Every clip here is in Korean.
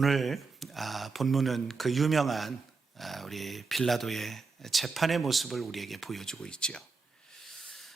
오늘 아, 본문은 그 유명한 아, 우리 빌라도의 재판의 모습을 우리에게 보여주고 있지요.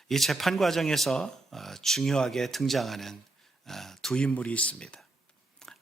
이 재판 과정에서 어, 중요하게 등장하는 아, 두 인물이 있습니다.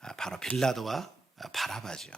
아, 바로 빌라도와 아, 바라바지요.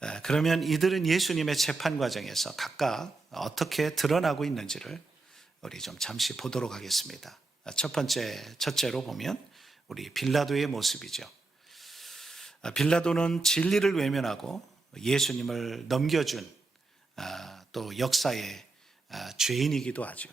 아, 그러면 이들은 예수님의 재판 과정에서 각각 어떻게 드러나고 있는지를 우리 좀 잠시 보도록 하겠습니다. 아, 첫 번째, 첫째로 보면 우리 빌라도의 모습이죠. 아, 빌라도는 진리를 외면하고 예수님을 넘겨준 아, 또 역사의 아, 죄인이기도 하죠.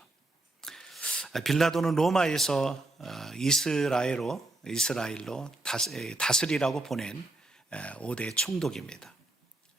아, 빌라도는 로마에서 어, 이스라엘로 이스라엘로 다스리라고 보낸 5대 총독입니다.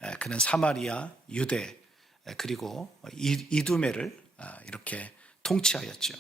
에, 그는 사마리아, 유대 에, 그리고 이- 이두메를 아, 이렇게 통치하였죠.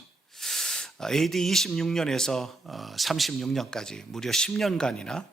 아, AD 26년에서 36년까지 무려 10년간이나 아,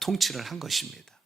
통치를 한 것입니다.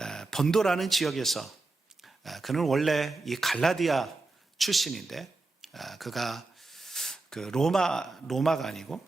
에, 번도라는 지역에서 아, 그는 원래 이 갈라디아 출신인데 아, 그가 그 로마 로마가 아니고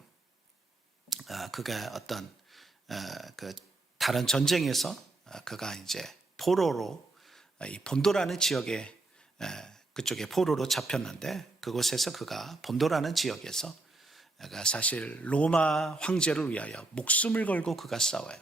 아, 그가 어떤 아, 그 다른 전쟁에서 아, 그가 이제 포로로 아, 이 본도라는 지역에 에, 그쪽에 포로로 잡혔는데 그곳에서 그가 본도라는 지역에서 그가 사실 로마 황제를 위하여 목숨을 걸고 그가 싸워요.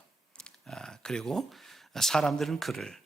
아, 그리고 사람들은 그를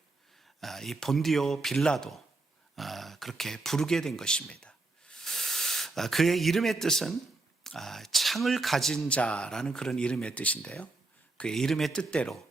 아, 이 본디오 빌라도 아, 그렇게 부르게 된 것입니다. 아, 그의 이름의 뜻은 아, 창을 가진 자라는 그런 이름의 뜻인데요. 그의 이름의 뜻대로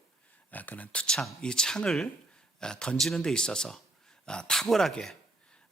아, 그는 투창, 이 창을 아, 던지는 데 있어서 아, 탁월하게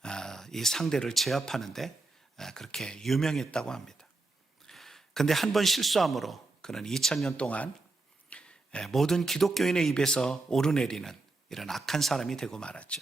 아, 이 상대를 제압하는데 아, 그렇게 유명했다고 합니다. 근데 한 번 실수함으로 그는 2000년 동안 예, 모든 기독교인의 입에서 오르내리는 이런 악한 사람이 되고 말았죠.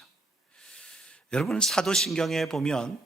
여러분 사도신경에 보면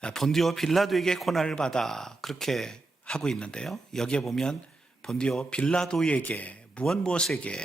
아, 본디오 빌라도에게 고난을 받아 그렇게 하고 있는데요. 여기에 보면 본디오 빌라도에게 무엇 무엇에게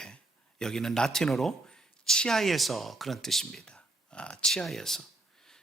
여기는 라틴어로 치아에서 그런 뜻입니다. 아, 치아에서.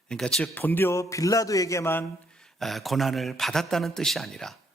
그러니까 즉 본디오 빌라도에게만 아, 고난을 받았다는 뜻이 아니라 예,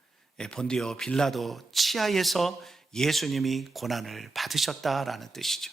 본디오 빌라도 치아에서 예수님이 고난을 받으셨다라는 뜻이죠.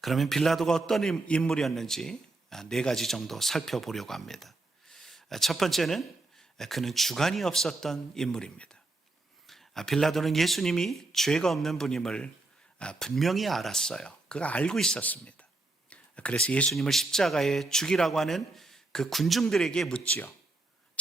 그러면 빌라도가 어떤 인- 인물이었는지 아, 네 가지 정도 살펴보려고 합니다. 아, 첫 번째는 그는 주관이 없었던 인물입니다. 아, 빌라도는 예수님이 죄가 없는 분임을 아, 분명히 알았어요. 그가 알고 있었습니다. 그래서 예수님을 십자가에 죽이라고 하는 그 군중들에게 묻지요.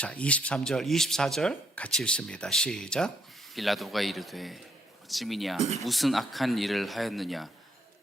자, 23절, 24절 같이 읽습니다. 시작. 빌라도가 이르되 어찌미냐 무슨 악한 일을 하였느냐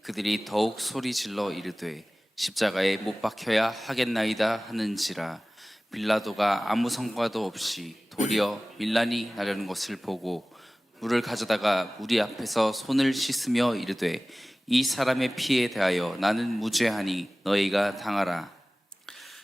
그들이 더욱 소리 질러 이르되 십자가에 못 박혀야 하겠나이다 하는지라 빌라도가 아무 성과도 없이 도리어 밀란이 나려는 것을 보고 물을 가져다가 우리 앞에서 손을 씻으며 이르되 이 사람의 피에 대하여 나는 무죄하니 너희가 당하라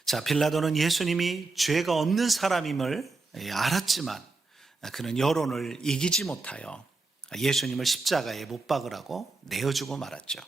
자, 빌라도는 예수님이 죄가 없는 사람임을 예, 알았지만 그는 여론을 이기지 못하여 예수님을 십자가에 못 박으라고 내어주고 말았죠.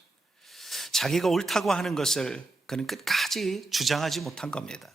자기가 옳다고 하는 것을 그는 끝까지 주장하지 못한 겁니다.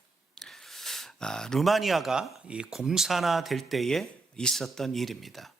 아, 루마니아가 이 공산화 될 때에 있었던 일입니다.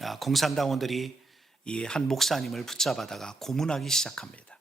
아, 공산당원들이 이 한 목사님을 붙잡아다가 고문하기 시작합니다.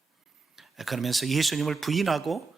그러면서 예수님을 부인하고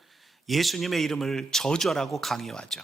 예수님의 이름을 저주하라고 강요하죠.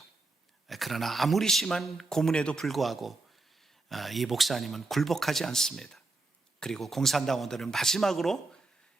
그러나 아무리 심한 고문에도 불구하고 아, 이 목사님은 굴복하지 않습니다. 그리고 공산당원들은 마지막으로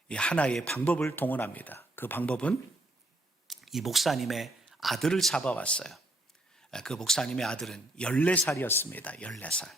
이 하나의 방법을 동원합니다. 그 방법은 이 목사님의 아들을 잡아왔어요. 아, 그 목사님의 아들은 14살이었습니다. 14살.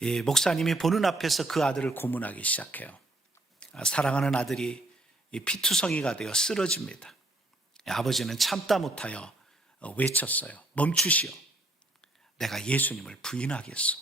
이 목사님이 보는 앞에서 그 아들을 고문하기 시작해요. 아, 사랑하는 아들이 이 피투성이가 되어 쓰러집니다. 아버지는 참다 못하여 어, 외쳤어요. 멈추시오. 내가 예수님을 부인하겠소.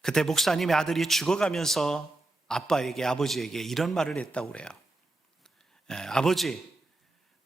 그때 목사님의 아들이 죽어가면서 아빠에게 아버지에게 이런 말을 했다고 그래요. 예, 아버지,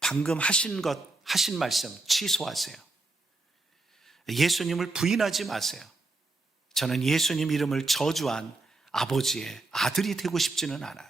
방금 하신 것, 하신 말씀 취소하세요. 예수님을 부인하지 마세요. 저는 예수님 이름을 저주한 아버지의 아들이 되고 싶지는 않아요.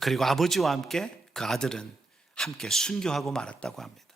그리고 아버지와 함께 그 아들은 함께 순교하고 말았다고 합니다.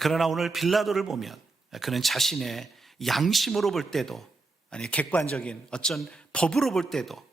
그러나 오늘 빌라도를 보면 그는 자신의 양심으로 볼 때도 아니 객관적인 어쩐 법으로 볼 때도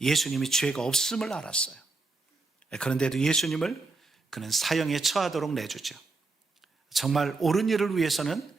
예수님이 죄가 없음을 알았어요. 그런데도 예수님을 그는 사형에 처하도록 내주죠. 정말 옳은 일을 위해서는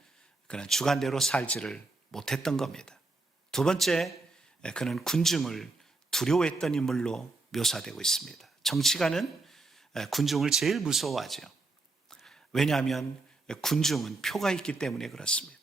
그는 주관대로 살지를 못했던 겁니다. 두 번째, 그는 군중을 두려워했던 인물로 묘사되고 있습니다. 정치가는 군중을 제일 무서워하죠. 왜냐하면 군중은 표가 있기 때문에 그렇습니다.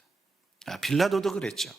아, 빌라도도 그랬죠.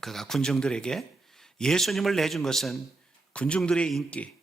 그가 군중들에게 예수님을 내준 것은 군중들의 인기,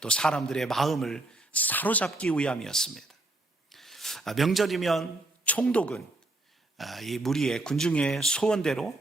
또 사람들의 마음을 사로잡기 위함이었습니다. 아, 명절이면 총독은 아, 이 무리의 군중의 소원대로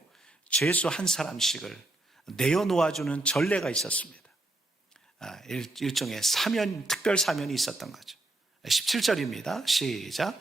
죄수 한 사람씩을 내어 놓아주는 전례가 있었습니다. 아, 일- 일종의 사면, 특별 사면이 있었던 거죠. 17절입니다. 시작.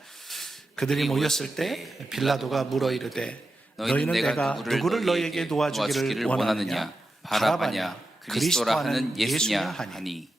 그들이 모였을 때 빌라도가 물어 이르되 너희는 내가 누구를 너희에게 놓아주기를 원하느냐 바라바냐 그리스도라 하는 예수냐 하니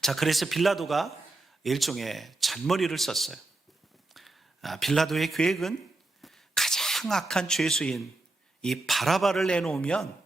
자 그래서 빌라도가 일종의 잔머리를 썼어요. 아, 빌라도의 계획은 가장 악한 죄수인 이 바라바를 내놓으면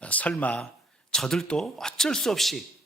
어, 설마 저들도 어쩔 수 없이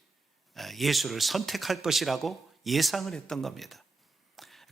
어, 예수를 선택할 것이라고 예상을 했던 겁니다.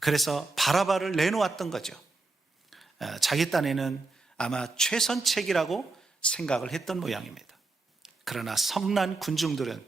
그래서 바라바를 내놓았던 거죠. 어, 자기 딴에는 아마 최선책이라고 생각을 했던 모양입니다. 그러나 성난 군중들은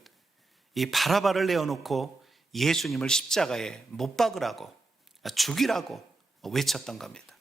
이 바라바를 내어놓고 예수님을 십자가에 못 박으라고 죽이라고 외쳤던 겁니다.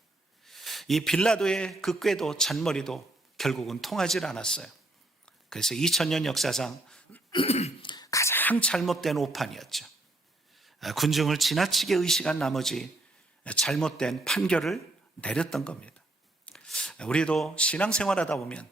이 빌라도의 그 꾀도 잔머리도 결국은 통하지 않았어요. 그래서 2000년 역사상 가장 잘못된 오판이었죠. 아, 군중을 지나치게 의식한 나머지 잘못된 판결을 내렸던 겁니다. 우리도 신앙생활 하다 보면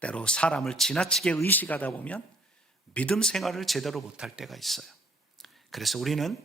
때로 사람을 지나치게 의식하다 보면 믿음 생활을 제대로 못할 때가 있어요. 그래서 우리는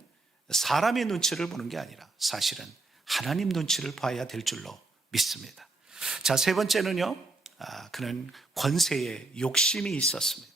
사람의 눈치를 보는 게 아니라 사실은 하나님 눈치를 봐야 될 줄로 믿습니다. 자, 세 번째는요, 아, 그는 권세에 욕심이 있었습니다.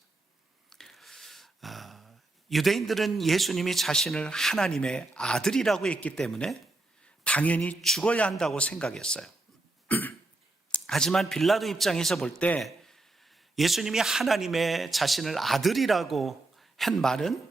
아, 유대인들은 예수님이 자신을 하나님의 아들이라고 했기 때문에 당연히 죽어야 한다고 생각했어요. 하지만 빌라도 입장에서 볼 때 예수님이 하나님의 자신을 아들이라고 한 말은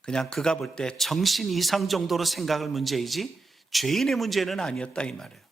그냥 그가 볼 때 정신 이상 정도로 생각을 문제이지 죄인의 문제는 아니었다 이 말이에요.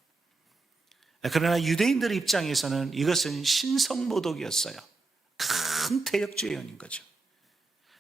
그러나 유대인들 입장에서는 이것은 신성모독이었어요. 큰 태역죄연인 거죠.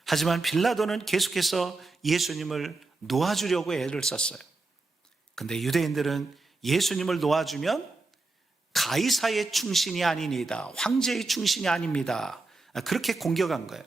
하지만 빌라도는 계속해서 예수님을 놓아주려고 애를 썼어요. 근데 유대인들은 예수님을 놓아주면 가이사의 충신이 아니니다. 황제의 충신이 아닙니다. 그렇게 공격한 거예요.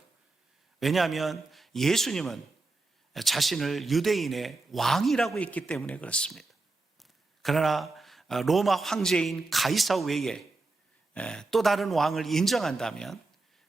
왜냐하면 예수님은 자신을 유대인의 왕이라고 했기 때문에 그렇습니다. 그러나 로마 황제인 가이사 외에 또 다른 왕을 인정한다면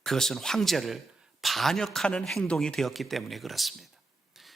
그것은 황제를 반역하는 행동이 되었기 때문에 그렇습니다.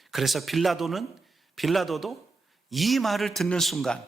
그래서 빌라도는 빌라도도 이 말을 듣는 순간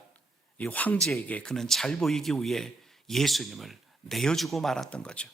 이 황제에게 그는 잘 보이기 위해 예수님을 내어주고 말았던 거죠.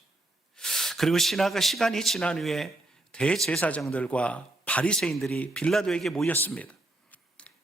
그리고 신화가 시간이 지난 후에 대제사장들과 바리새인들이 빌라도에게 모였습니다.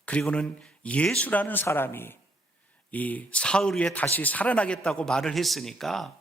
그리고는 예수라는 사람이 이 사흘 후에 다시 살아나겠다고 말을 했으니까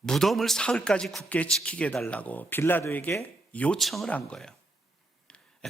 무덤을 사흘까지 굳게 지키게 해달라고 빌라도에게 요청을 한 거예요.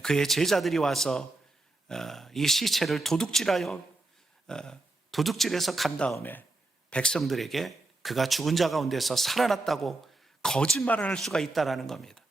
그의 제자들이 와서 어, 이 시체를 도둑질하여 어, 도둑질해서 간 다음에 백성들에게 그가 죽은 자 가운데서 살아났다고 거짓말을 할 수가 있다라는 겁니다.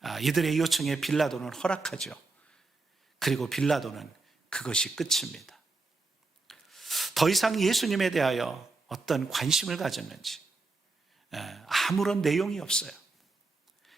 아, 이들의 요청에 빌라도는 허락하죠. 그리고 빌라도는 그것이 끝입니다. 더 이상 예수님에 대하여 어떤 관심을 가졌는지 에, 아무런 내용이 없어요.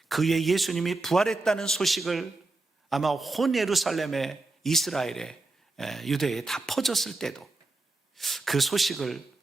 그의 예수님이 부활했다는 소식을 아마 온 예루살렘에 이스라엘에 에, 유대에 다 퍼졌을 때도 그 소식을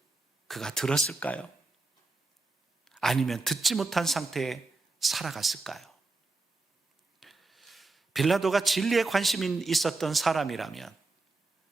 그가 들었을까요? 아니면 듣지 못한 상태에 살아갔을까요? 빌라도가 진리에 관심이 있었던 사람이라면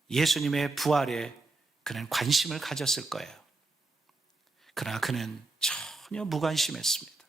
예수님의 부활에 그는 관심을 가졌을 거예요. 그러나 그는 전혀 무관심했습니다.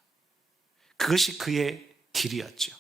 그것이 그의 길이었죠.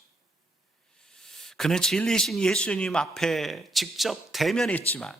그는 진리이신 예수님 앞에 직접 대면했지만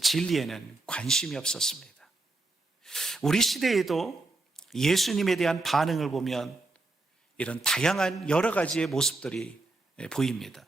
진리에는 관심이 없었습니다. 우리 시대에도 예수님에 대한 반응을 보면 이런 다양한 여러 가지의 모습들이 보입니다.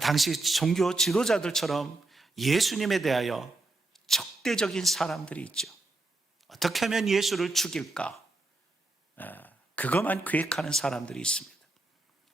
당시 종교 지도자들처럼 예수님에 대하여 적대적인 사람들이 있죠. 어떻게 하면 예수를 죽일까? 아, 그것만 계획하는 사람들이 있습니다.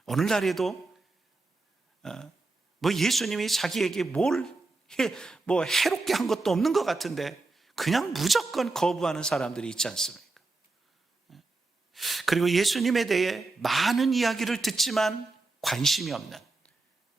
오늘날에도 어, 뭐 예수님이 자기에게 뭘 해, 뭐 해롭게 한 것도 없는 것 같은데 그냥 무조건 거부하는 사람들이 있지 않습니까? 그리고 예수님에 대해 많은 이야기를 듣지만 관심이 없는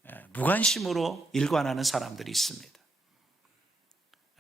예, 무관심으로 일관하는 사람들이 있습니다.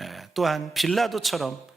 예, 또한 빌라도처럼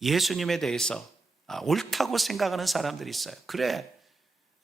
예수님에 대해서 아, 옳다고 생각하는 사람들이 있어요. 그래,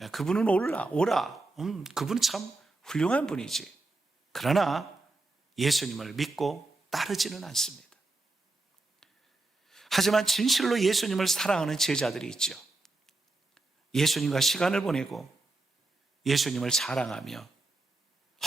예, 그분은 올라, 오라. 음, 그분은 참 훌륭한 분이지. 그러나 예수님을 믿고 따르지는 않습니다. 하지만 진실로 예수님을 사랑하는 제자들이 있죠. 예수님과 시간을 보내고 예수님을 자랑하며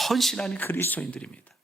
헌신하는 그리스도인들입니다.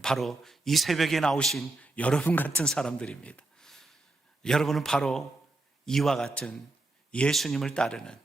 바로 이 새벽에 나오신 여러분 같은 사람들입니다. 여러분은 바로 이와 같은 예수님을 따르는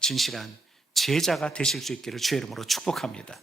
진실한 제자가 되실 수 있기를 주의 이름으로 축복합니다.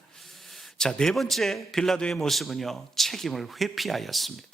자, 네 번째 빌라도의 모습은요, 책임을 회피하였습니다.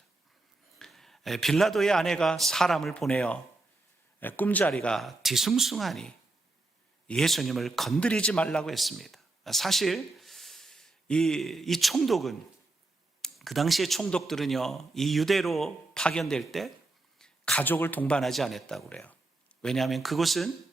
에, 빌라도의 아내가 사람을 보내어 에, 꿈자리가 뒤숭숭하니 예수님을 건드리지 말라고 했습니다. 사실 이, 이 총독은 그 당시의 총독들은요, 이 유대로 파견될 때 가족을 동반하지 않았다고 그래요. 왜냐하면 그곳은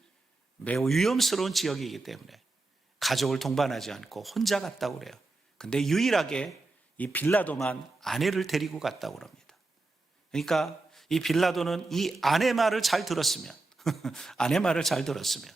매우 위험스러운 지역이기 때문에 가족을 동반하지 않고 혼자 갔다고 그래요. 근데 유일하게 이 빌라도만 아내를 데리고 갔다고 합니다. 그러니까 이 빌라도는 이 아내 말을 잘 들었으면 아내 말을 잘 들었으면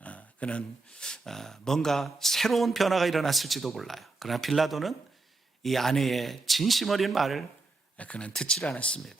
어, 그는 어, 뭔가 새로운 변화가 일어났을지도 몰라요. 그러나 빌라도는 이 아내의 진심 어린 말을 그는 듣질 않았습니다.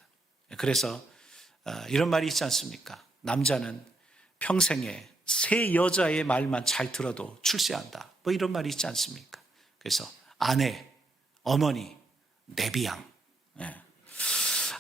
그래서 어, 이런 말이 있지 않습니까? 남자는 평생에 세 여자의 말만 잘 들어도 출세한다. 뭐 이런 말이 있지 않습니까? 그래서 아내, 어머니, 내비양. 예.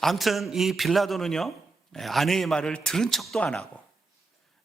아무튼 이 빌라도는요, 예, 아내의 말을 들은 척도 안 하고,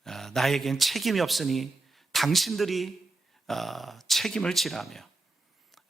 어, 나에겐 책임이 없으니 당신들이 어, 책임을 지라며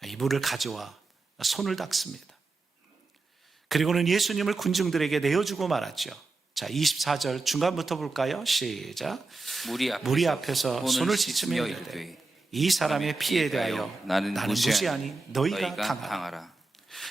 이불을 가져와 손을 닦습니다. 그리고는 예수님을 군중들에게 내어주고 말았죠. 자, 24절 중간부터 볼까요? 시작. 무리 앞에서, 무리 앞에서 손을 씻으며 이르되 이 사람의 피에 대하여 나는, 무시하니 너희가, 당하라. 당하라.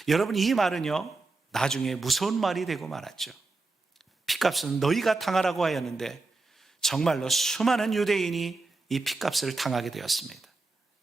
여러분 이 말은요 나중에 무서운 말이 되고 말았죠. 피값은 너희가 당하라고 하였는데 정말로 수많은 유대인이 이 피값을 당하게 되었습니다.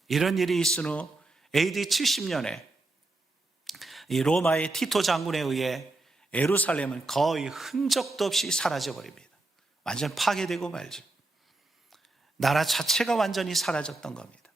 이런 일이 있은 후 AD 70년에 이 로마의 티토 장군에 의해 에루살렘은 거의 흔적도 없이 사라져 버립니다. 완전 파괴되고 말죠. 나라 자체가 완전히 사라졌던 겁니다.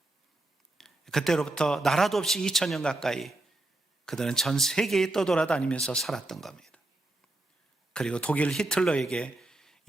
그때로부터 나라도 없이 2000년 가까이 그들은 전 세계에 떠돌아다니면서 살았던 겁니다. 그리고 독일 히틀러에게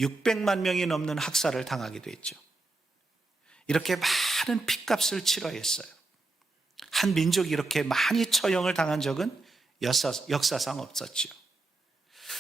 600만 명이 넘는 학살을 당하기도 했죠. 이렇게 많은 핏값을 치러했어요. 한 민족이 이렇게 많이 처형을 당한 적은 역사, 역사상 없었죠.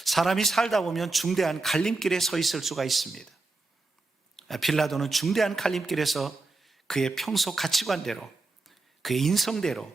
사람이 살다 보면 중대한 갈림길에 서 있을 수가 있습니다. 빌라도는 중대한 갈림길에서 그의 평소 가치관대로 그의 인성대로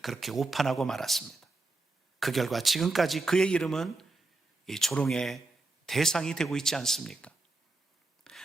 그렇게 오판하고 말았습니다. 그 결과 지금까지 그의 이름은 이 조롱의 대상이 되고 있지 않습니까?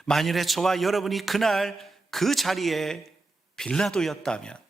만일에 저와 여러분이 그날 그 자리에 빌라도였다면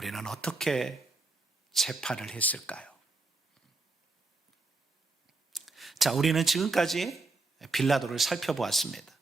우리는 어떻게 재판을 했을까요? 자, 우리는 지금까지 빌라도를 살펴보았습니다.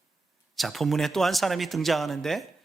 자, 본문에 또 한 사람이 등장하는데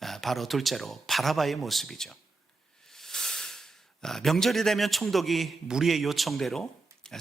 아, 바로 둘째로 바라바의 모습이죠. 아, 명절이 되면 총독이 무리의 요청대로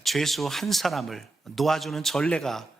죄수 한 사람을 놓아주는 전례가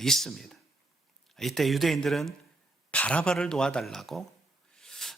있습니다. 이때 유대인들은 바라바를 놓아달라고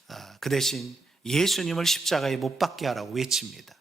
아, 그 대신 예수님을 십자가에 못 박게 하라고 외칩니다.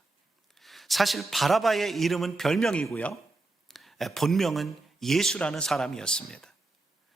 사실 바라바의 이름은 별명이고요. 본명은 예수라는 사람이었습니다.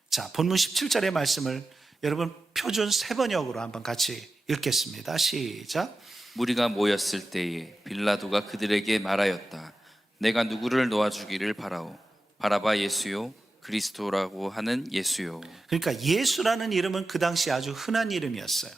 자, 본문 17절의 말씀을 여러분 표준 세 번역으로 한번 같이 읽겠습니다. 시작. 무리가 모였을 때에 빌라도가 그들에게 말하였다. 내가 누구를 놓아 주기를 바라오 바라바 예수요 그리스도라고 하는 예수요 그러니까 예수라는 이름은 그 당시 아주 흔한 이름이었어요.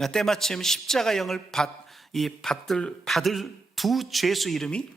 그러니까 때마침 십자가형을 받, 이 받들, 받을 두 죄수 이름이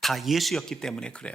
다 예수였기 때문에 그래요.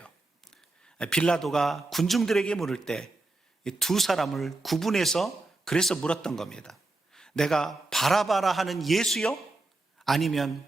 빌라도가 군중들에게 물을 때 두 사람을 구분해서 그래서 물었던 겁니다. 내가 바라바라 하는 예수요? 아니면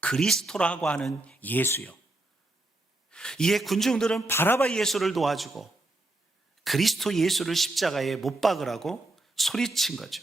그리스도라고 하는 예수요? 이에 군중들은 바라바 예수를 도와주고 그리스도 예수를 십자가에 못 박으라고 소리친 거죠.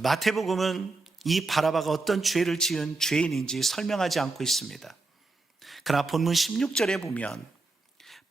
마태복음은 이 바라바가 어떤 죄를 지은 죄인인지 설명하지 않고 있습니다. 그러나 본문 16절에 보면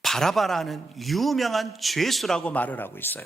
바라바라는 유명한 죄수라고 말을 하고 있어요.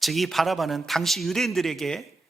즉, 이 바라바는 당시 유대인들에게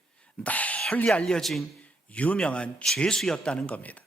널리 알려진 유명한 죄수였다는 겁니다.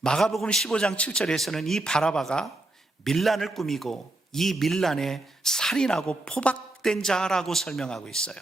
마가복음 15장 7절에서는 이 바라바가 밀란을 꾸미고 이 밀란에 살인하고 포박된 자라고 설명하고 있어요.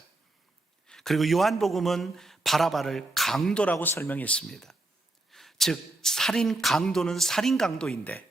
그리고 요한복음은 바라바를 강도라고 설명했습니다. 즉, 살인 강도는 살인 강도인데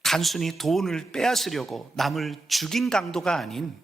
단순히 돈을 빼앗으려고 남을 죽인 강도가 아닌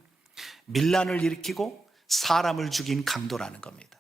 밀란을 일으키고 사람을 죽인 강도라는 겁니다.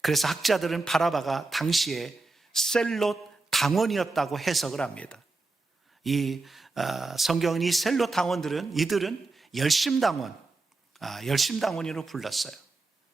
그래서 학자들은 바라바가 당시에 셀롯 당원이었다고 해석을 합니다. 이 아, 성경은 이 셀롯 당원들은 이들은 열심당원, 아, 열심당원으로 불렀어요.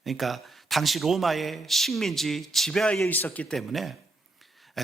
그러니까 당시 로마의 식민지 지배하에 있었기 때문에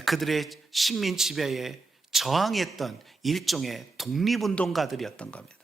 그들의 식민 지배에 저항했던 일종의 독립운동가들이었던 겁니다.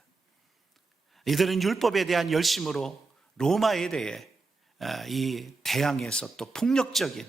이들은 율법에 대한 열심으로 로마에 대해 아, 이 대항해서 또 폭력적인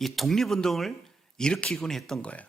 이 독립운동을 일으키곤 했던 거예요.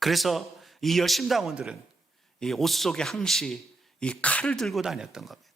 그래서 이 열심당원들은 이 옷 속에 항시 이 칼을 들고 다녔던 겁니다.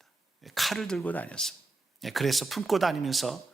칼을 들고 다녔어. 그래서 품고 다니면서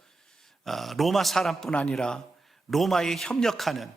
어, 로마 사람뿐 아니라 로마에 협력하는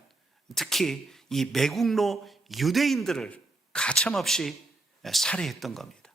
특히 이 매국노 유대인들을 가차없이 살해했던 겁니다.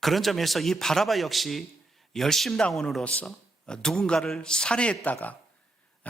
그런 점에서 이 바라바 역시 열심당원으로서 누군가를 살해했다가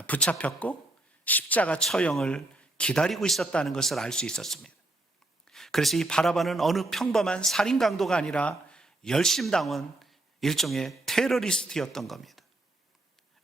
붙잡혔고 십자가 처형을 기다리고 있었다는 것을 알 수 있었습니다. 그래서 이 바라바는 어느 평범한 살인 강도가 아니라 열심당원 일종의 테러리스트였던 겁니다.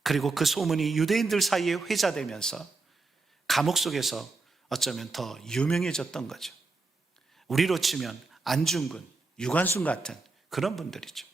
그리고 그 소문이 유대인들 사이에 회자되면서 감옥 속에서 어쩌면 더 유명해졌던 거죠. 우리로 치면 안중근, 유관순 같은 그런 분들이죠.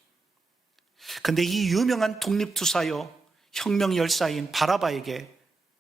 근데 이 유명한 독립투사요, 혁명 열사인 바라바에게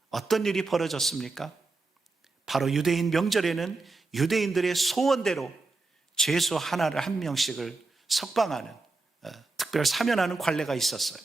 어떤 일이 벌어졌습니까? 바로 유대인 명절에는 유대인들의 소원대로 죄수 하나를 한 명씩을 석방하는 어, 특별 사면하는 관례가 있었어요.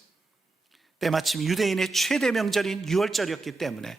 때마침 유대인의 최대 명절인 6월절이었기 때문에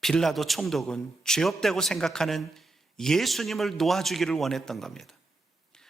빌라도 총독은 죄 없다고 생각하는 예수님을 놓아주기를 원했던 겁니다.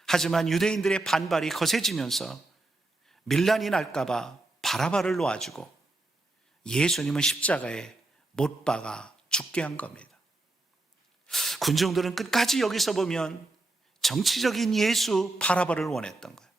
하지만 유대인들의 반발이 거세지면서 밀란이 날까봐 바라바를 놓아주고 예수님은 십자가에 못 박아 죽게 한 겁니다. 군중들은 끝까지 여기서 보면 정치적인 예수 바라바를 원했던 거예요.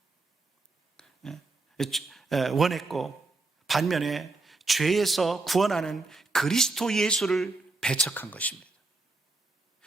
예, 원했고 반면에 죄에서 구원하는 그리스도 예수를 배척한 것입니다.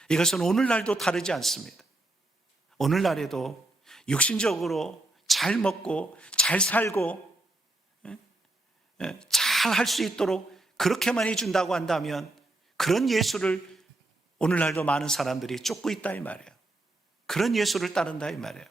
이것은 오늘날도 다르지 않습니다. 오늘날에도 육신적으로 잘 먹고 잘 살고 잘 할 수 있도록 그렇게만 해준다고 한다면 그런 예수를 오늘날도 많은 사람들이 쫓고 있다 이 말이에요. 그런 예수를 따른다 이 말이에요.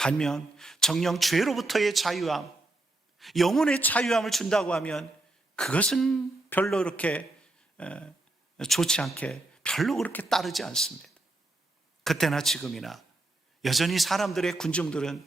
반면 정령 죄로부터의 자유함, 영혼의 자유함을 준다고 하면 그것은 별로 그렇게 좋지 않게 별로 그렇게 따르지 않습니다. 그때나 지금이나 여전히 사람들의 군중들은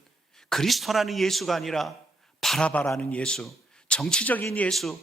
그리스도라는 예수가 아니라 바라바라는 예수, 정치적인 예수,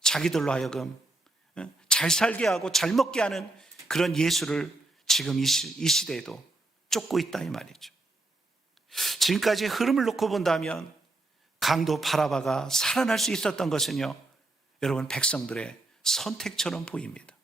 자기들로 하여금 잘 살게 하고 잘 먹게 하는 그런 예수를 지금 이 시대에도 쫓고 있다 이 말이죠. 지금까지 흐름을 놓고 본다면 강도 바라바가 살아날 수 있었던 것은요, 여러분 백성들의 선택처럼 보입니다.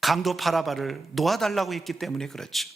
강도 바라바를 놓아달라고 했기 때문에 그렇죠.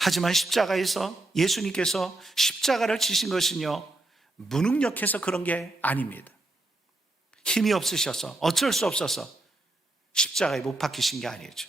하지만 십자가에서 예수님께서 십자가를 지신 것은요, 무능력해서 그런 게 아닙니다. 힘이 없으셔서 어쩔 수 없어서 십자가에 못 박히신 게 아니죠.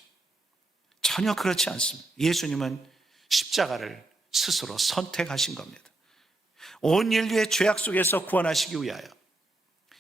전혀 그렇지 않습니다. 예수님은 십자가를 스스로 선택하신 겁니다. 온 인류의 죄악 속에서 구원하시기 위하여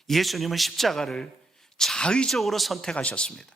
예수님은 십자가를 자의적으로 선택하셨습니다.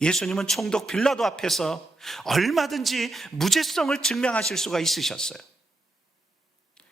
예수님은 총독 빌라도 앞에서 얼마든지 무죄성을 증명하실 수가 있으셨어요.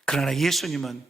그러나 예수님은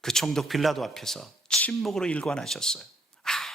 그 총독 빌라도 앞에서 침묵으로 일관하셨어요.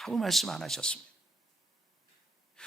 아무 말씀 안 하셨습니다.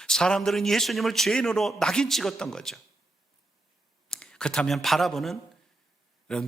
사람들은 예수님을 죄인으로 낙인 찍었던 거죠. 그렇다면 바라보는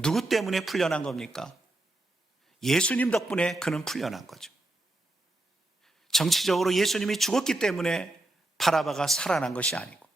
누구 때문에 풀려난 겁니까? 예수님 덕분에 그는 풀려난 거죠. 정치적으로 예수님이 죽었기 때문에 바라바가 살아난 것이 아니고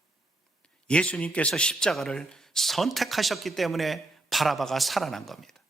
예수님께서 십자가를 선택하셨기 때문에 바라바가 살아난 겁니다.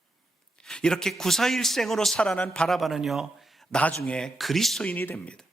이렇게 구사일생으로 살아난 바라바는요, 나중에 그리스도인이 됩니다.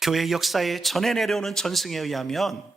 교회 역사에 전해 내려오는 전승에 의하면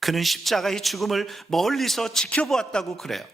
그는 십자가의 죽음을 멀리서 지켜보았다고 그래요.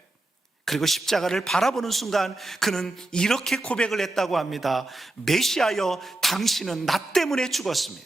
그리고 십자가를 바라보는 순간 그는 이렇게 고백을 했다고 합니다. 메시아여, 당신은 나 때문에 죽었습니다.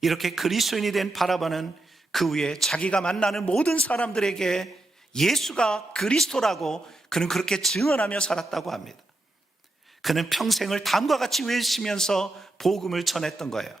이렇게 그리스도인이 된 바라바는 그 후에 자기가 만나는 모든 사람들에게 예수가 그리스도라고 그는 그렇게 증언하며 살았다고 합니다. 그는 평생을 다음과 같이 외치면서 복음을 전했던 거예요.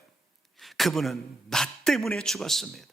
그분은 나 때문에 죽었습니다.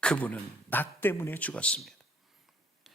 그분은 나 때문에 죽었습니다.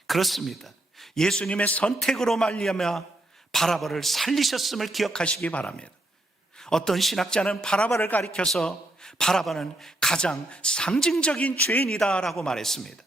그렇습니다. 예수님의 선택으로 말미암아 바라바를 살리셨음을 기억하시기 바랍니다. 어떤 신학자는 바라바를 가리켜서 바라바는 가장 상징적인 죄인이다라고 말했습니다.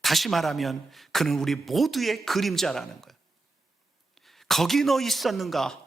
다시 말하면 그는 우리 모두의 그림자라는 거예요. 거기 너 있었는가?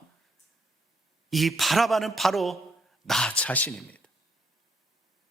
이 바라바는 바로 나 자신입니다.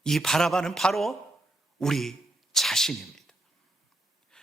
이 바라바는 바로 우리 자신입니다.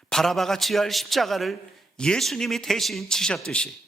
바라바가 지어야 할 십자가를 예수님이 대신 지셨듯이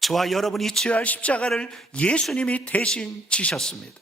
저와 여러분이 지어야 할 십자가를 예수님이 대신 지셨습니다.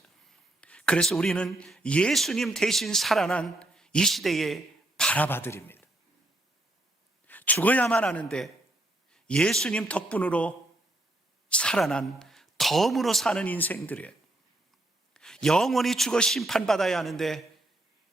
그래서 우리는 예수님 대신 살아난 이 시대의 바라바들입니다. 죽어야만 하는데 예수님 덕분으로 살아난 덤으로 사는 인생들이에요. 영원히 죽어 심판받아야 하는데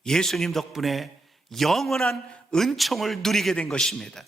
예수님 덕분에 영원한 은총을 누리게 된 것입니다.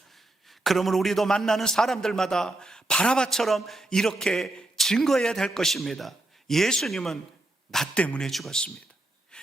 그러면 우리도 만나는 사람들마다 바라바처럼 이렇게 증거해야 될 것입니다. 예수님은 나 때문에 죽었습니다.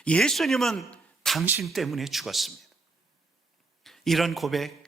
예수님은 당신 때문에 죽었습니다. 이런 고백,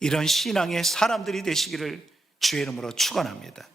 이런 신앙의 사람들이 되시기를 주의 이름으로 축원합니다.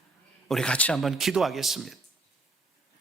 우리 같이 한번 기도하겠습니다.